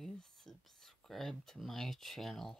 Please subscribe to my channel.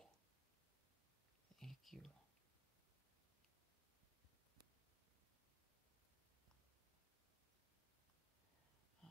Thank you.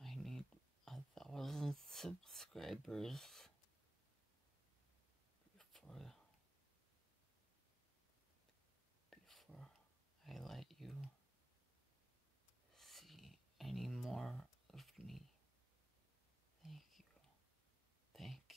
I need a thousand subscribers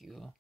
you.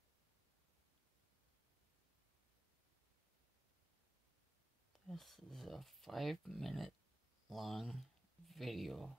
This is a five minute long video.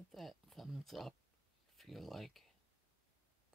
Hit that thumbs up if you like.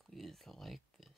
Please like this